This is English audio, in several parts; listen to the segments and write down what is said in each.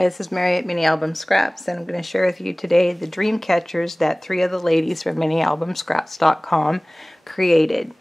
Hi, this is Mary at Mini Album Scraps, and I'm going to share with you today the dream catchers that three of the ladies from MiniAlbumScraps.com created.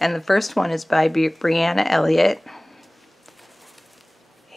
And the first one is by Brianna Elliott.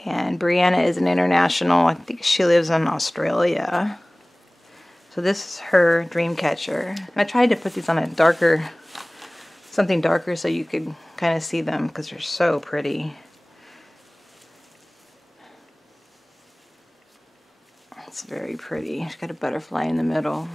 And Brianna is an international, I think she lives in Australia. So this is her dream catcher. I tried to put these on a darker, something darker so you could kind of see them because they're so pretty. It's very pretty. She's got a butterfly in the middle.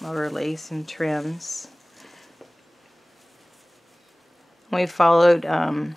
Motor lace and trims. We followed um,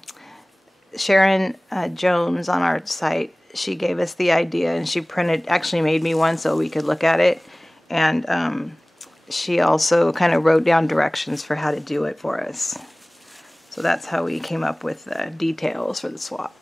Sharon uh, Jones on our site. She gave us the idea and she printed, actually made me one so we could look at it. And um, she also kind of wrote down directions for how to do it for us. So that's how we came up with the details for the swap.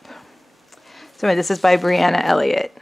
So anyway, this is by Brianna Elliott.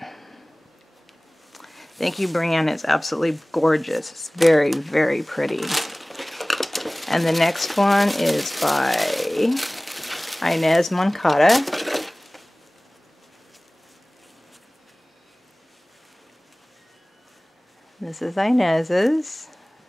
Thank you, Brianna. It's absolutely gorgeous. It's very, very pretty. And the next one is by Inez Moncada. This is Inez's.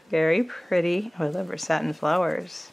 Very pretty. Oh, I love her satin flowers.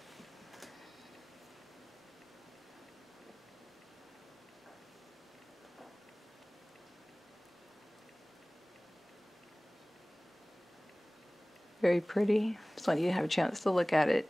Very pretty. Just want you to have a chance to look at it.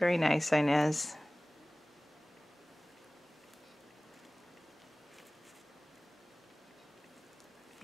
Very nice, Inez.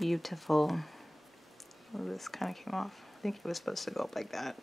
Beautiful. Oh, this kind of came off. I think it was supposed to go up like that.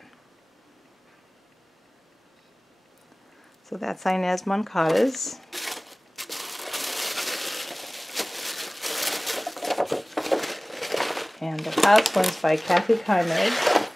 So that's Inez Moncada's. And the last one's by Kathy Kymers.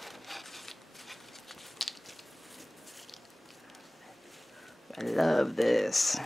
I love this.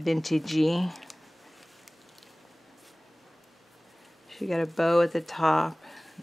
Vintagey. She got a bow at the top,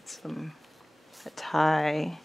some a tie.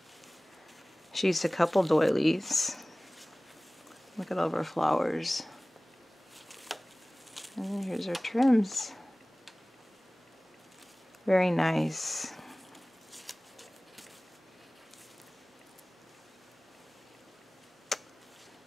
She used a couple doilies. Look at all of her flowers. And here's her trims. Very nice.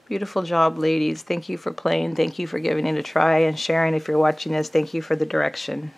Beautiful job, ladies. Thank you for playing. Thank you for giving it a try. And sharing, if you're watching this, thank you for the direction.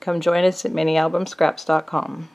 Come join us at minialbumscraps.com.